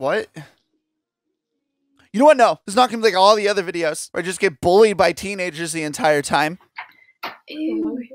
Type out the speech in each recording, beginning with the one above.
What? You know what? No, it's not gonna be like all the other videos where I just get bullied by teenagers the entire time. Ew.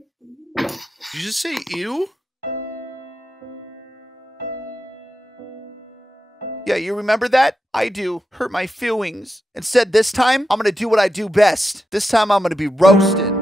Did you just say ew? Yeah, you remember that? I do. Hurt my feelings. Instead, this time, I'm gonna do what I do best. This time, I'm gonna be roasted.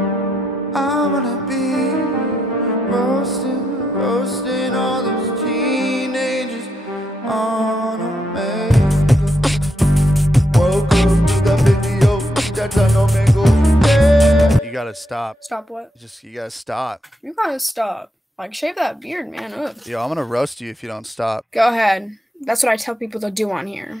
Gotta stop. Stop what? Just you gotta stop. You gotta stop. Like shave that beard, man. Ugh. Yo, I'm gonna roast you if you don't stop. Go ahead. That's what I tell people to do on here.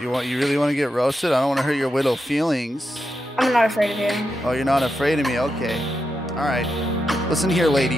You want you really want to get roasted? I don't want to hurt your widow feelings. I'm not afraid of you. Oh, you're not afraid of me? Okay. All right. Listen here, lady.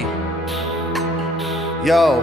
Yo,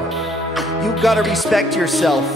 you gotta respect yourself.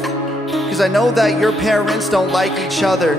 Because I know that your parents don't like each other.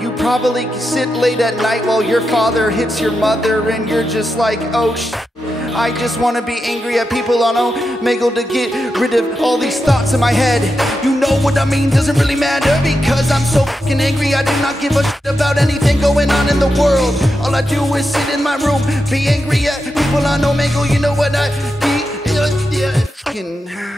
You probably sit late at night while your father hits your mother, and you're just like, oh, sh. I just want to be angry at people on Omegle to get rid of all these thoughts in my head. You know what I mean, doesn't really matter because I'm so fucking angry. I do not give a shit about anything going on in the world. All I do is sit in my room, be angry at people on Omegle. You know what I be?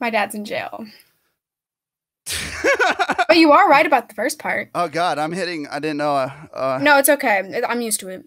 My dad's in jail. But you are right about the first part. Oh God, I'm hitting. I didn't know. Uh, uh, No, it's okay. I'm used to it.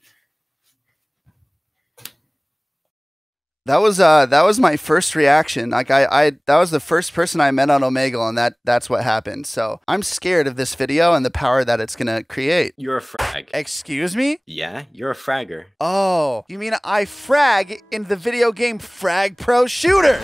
That was uh that was my first reaction. Like I, I that was the first person I met on Omegle and that that's what happened. So I'm scared of this video and the power that it's gonna create. You're a frag. Excuse me? Yeah, you're a fragger. Oh, you mean I frag in the video game Frag Pro Shooter?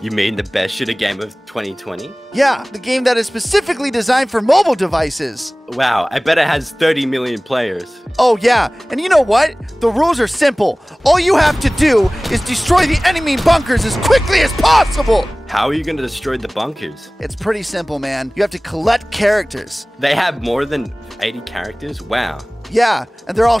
You mean the best shooter game of 2020? Yeah, the game that is specifically designed for mobile devices. Wow, I bet it has 30 million players. Oh yeah, and you know what? The rules are simple. All you have to do is destroy the enemy bunkers as quickly as possible. How are you gonna destroy the bunkers? It's pretty simple, man. You have to collect characters. They have more than 80 characters? Wow. Yeah, and they're all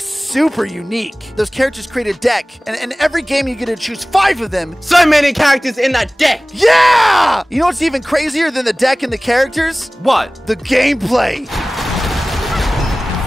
super unique. Those characters create a deck, and in every game you get to choose five of them. So many characters in that deck! Yeah! You know what's even crazier than the deck and the characters? What? The gameplay.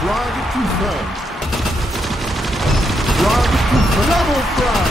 Frag to frag. Frag to double frag.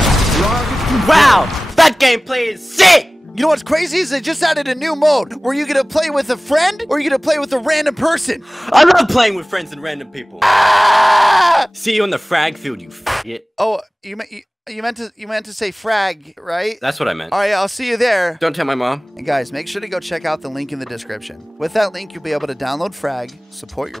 Frag to Wow! That gameplay is sick! You know what's crazy is they just added a new mode where you get to play with a friend or you get to play with a random person. I love playing with friends and random people. Ah! See you on the frag field, you f***it. Oh, you meant you, you meant to you meant to say frag, right? That's what I meant. All right, I'll see you there. Don't tell my mom. And guys, make sure to go check out the link in the description. With that link, you'll be able to download Frag, support your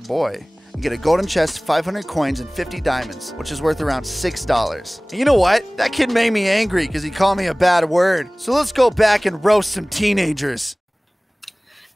boy, and get a golden chest, 500 coins, and 50 diamonds, which is worth around $6. And you know what? That kid made me angry because he called me a bad word. So let's go back and roast some teenagers.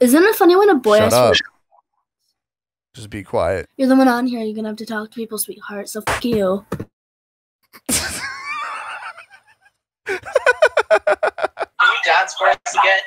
Isn't it funny when a boy Shut asks up. Just be quiet. You're the one on here. You're gonna have to talk to people, sweetheart. So fuck you. Can you dance for us again?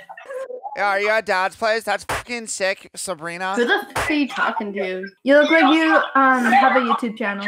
Yeah, are you at dad's place? That's fucking sick, Sabrina. Who the f are you talking to? You look like you um have a YouTube channel.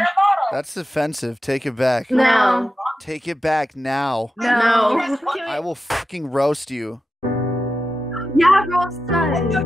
That's offensive. Take it back. No. Take it back now. No. I will fucking roast you. Yeah, roast stop.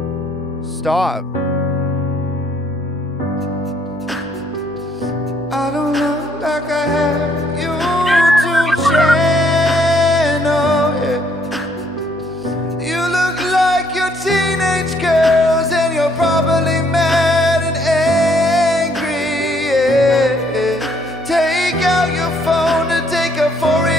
Stop.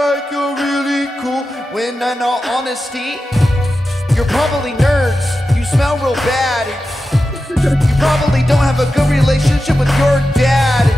Like you're really cool. When in all honesty, you're probably nerds. You smell real bad. You probably don't have a good relationship with your dad.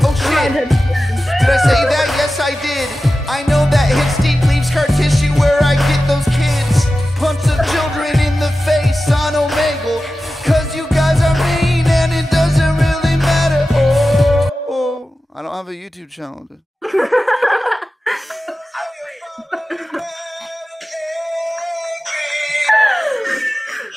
Oh shit. Did I say that? Yes, I did. I know that hits deep leaves tissue where I get those kids. Punch the children in the face on Omegle. Cause you guys are mean and it doesn't really matter. Oh, oh. I don't have a YouTube channel. dude.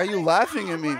Why are you laughing at me?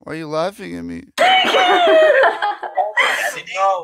Why are you laughing at me?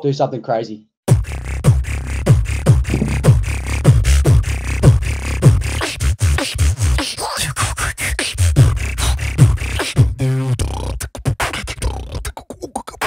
Do something crazy.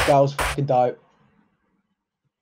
That was fucking dope.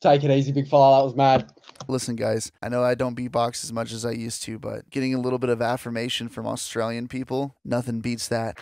Take it easy, big fella. That was mad. Listen, guys, I know I don't beatbox as much as I used to, but getting a little bit of affirmation from Australian people, nothing beats that.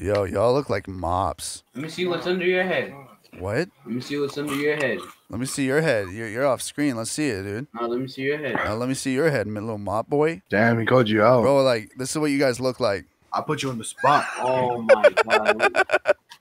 Yo, y'all look like mops. Let me see what's under your head. What? Let me see what's under your head. Let me see your head. You're, you're off screen. Let's see it, dude. Now let me see your head. Now let me see your head, little mop boy. Damn, he called you out. Bro, like, this is what you guys look like. I put you on the spot. Oh my god.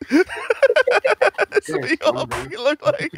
That's what you look like.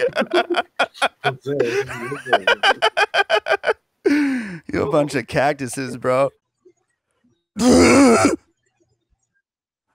you a bunch of cactuses, bro.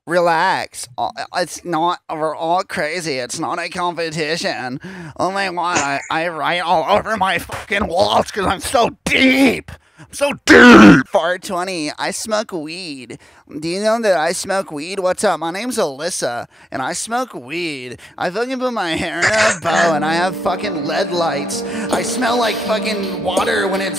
Relax. Uh, It's not, we're all crazy. It's not a competition. Oh my god, I, I write all over my fucking walls because I'm so deep. I'm so deep. 420, I smoke weed. Do you know that I smoke weed? What's up? My name's Alyssa, and I smoke weed. I fucking put my hair in a bow, and I have fucking lead lights. I smell like fucking water when it's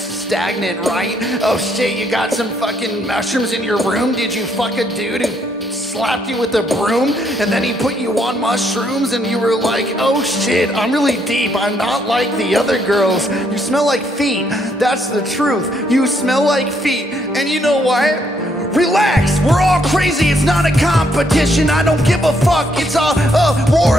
stagnant, right? Oh shit, you got some fucking mushrooms in your room? Did you fuck a dude slapped you with a broom and then he put you on mushrooms and you were like, oh shit, I'm really deep. I'm not like the other girls. You smell like feet. That's the truth. You smell like feet. And you know what? Relax, we're all crazy. It's not a competition. I don't give a fuck. It's a, a war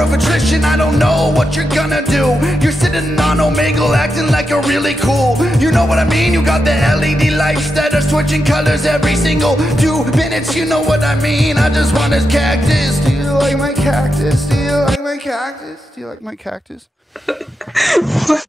of attrition. I don't know what you're gonna do. You're sitting on Omegle acting like you're really cool. You know what I mean? You got the LED lights that are switching colors every single two minutes. You know what I mean? I just want his cactus. Do you like my cactus? Do you like my cactus? Do you like my cactus?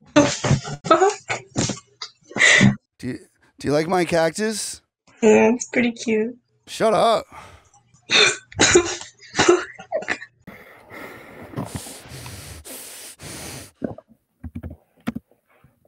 Do you, do you like my cactus? Yeah, it's pretty cute. Shut up.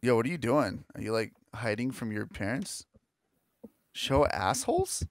Yo, what are you doing? Are you like hiding from your parents? Show assholes?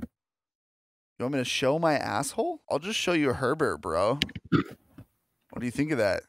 You want me to show my asshole? I'll just show you Herbert, bro. What do you think of that?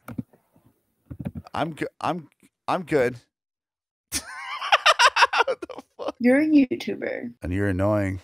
I'm good. I'm I'm good. You're a YouTuber. And you're annoying.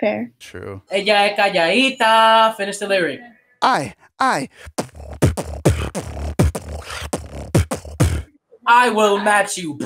Fair. True. Ella es calladita. Finish the lyric. I, I, I will match you.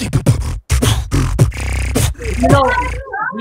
You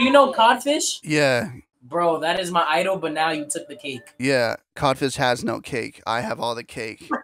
you know codfish? yeah, Bro, that is my idol, but now you took the cake. yeah. Codfish has no cake. I have all the cake.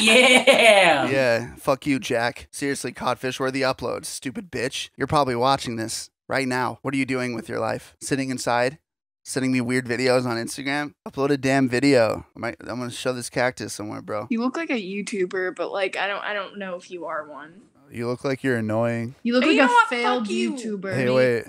Yeah. Yeah, fuck you, Jack. Seriously, Codfish, where are the uploads? Stupid bitch. You're probably watching this right now. What are you doing with your life? Sitting inside? Sending me weird videos on Instagram? Upload a damn video. I might, I'm gonna show this cactus somewhere, bro. You look like a YouTuber, but like I don't I don't know if you are one. You look like you're annoying. You look Oh, like you a failed you. YouTuber. Hey, wait.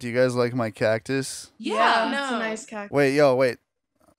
Do you guys like my cactus? Yeah, Yeah, it's a no. nice cactus. Wait, yo, wait.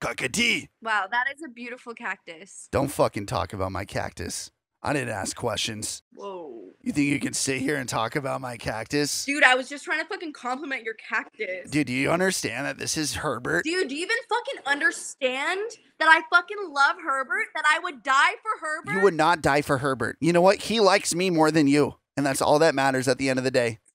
Cockatee! Wow, that is a beautiful cactus. Don't fucking talk about my cactus. I didn't ask questions. Whoa. You think you can sit here and talk about my cactus? Dude, I was just trying to fucking compliment your cactus. Dude, do you understand that this is Herbert? Dude, do you even fucking understand that I fucking love Herbert? That I would die for Herbert? You would not die for Herbert. You know what? He likes me more than you. And that's all that matters at the end of the day.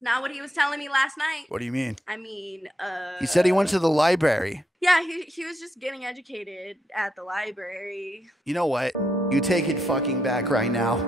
Not what he was telling me last night. What do you mean? I mean, uh. He said he went to the library. Yeah, he, he was just getting educated at the library. You know what? You take it fucking back right now.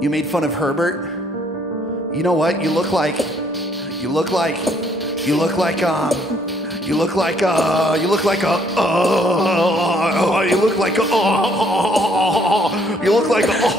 You made fun of Herbert. You know what? You look like. You look like. You look like, um. You look like, uh. You look like a. Uh, you look like a. Uh, you look like a. Uh,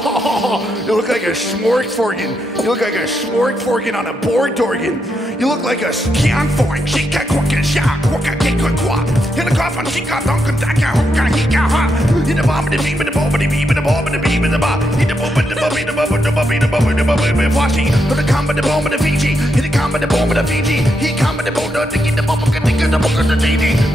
a smorgasforgen. You look like a smorgasforgen on a board organ. You look like a scanforn. Shika quacka sha quacka kika qua. In a cough on shika dunkin daka hooka hika ha. In the bomb the beam in the bomb the beam in the bomb the beam in the bomb. In the bomb the bomb in the bomb the bomb in the bomb in the bomb in the flashy. In the comb the bomb the Fiji. In the comb with the bomb with the Fiji. He come with the boat, the diggy, the bubble, the diggy, the book, the DD.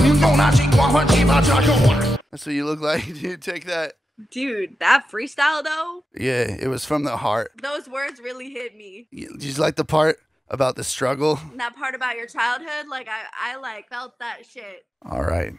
You know, not she want one, she want one. That's what you look like. You take that. Dude, that freestyle though, Yeah, it was from the heart. those words really hit me. You you just like the part about the struggle? That part about your childhood, like I, I like felt that shit. All right.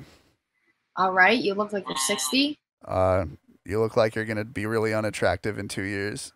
All right, you look like you're 60. Uh, you look like you're gonna be really unattractive in two years.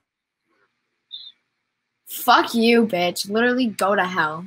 Fuck you, bitch. Literally go to hell.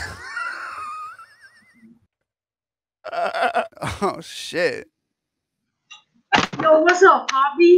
oh shit. Yo, what's up, Poppy?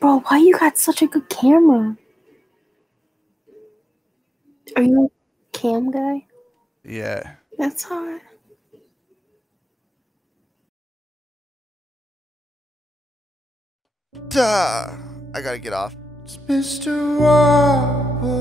Bro, why you got such a good camera? Are you a cam guy? Yeah. That's hot. Duh. I gotta get off. It's Mr. Wobbles,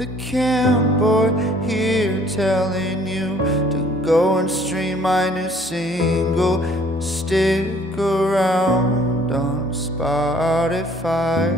the cam boy here telling you to go and stream my new single. Stick around on Spotify,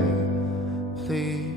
please.